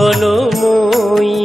মঙ্গলময়ী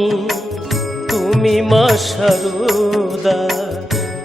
তুমি মা সারদা,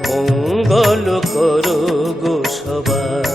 মঙ্গল করো গো সবার।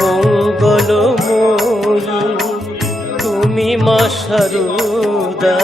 মঙ্গলময়ী, তুমি মা সারদা,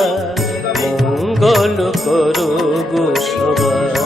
মঙ্গল করো গো সবার।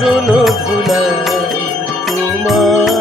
চরণ ধুলাই তোমার।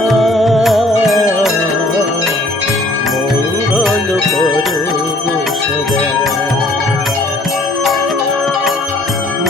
মঙ্গল করো সবার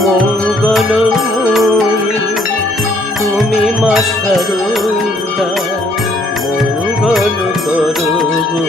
মঙ্গল তুমি মা সারদা। মঙ্গল করো গো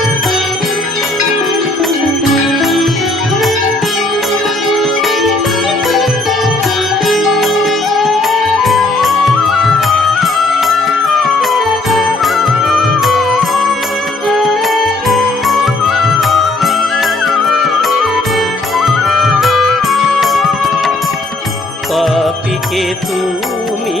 পাপিকে তুমি?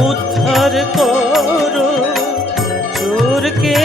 উদ্ধার করো চোরকে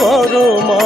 করো মা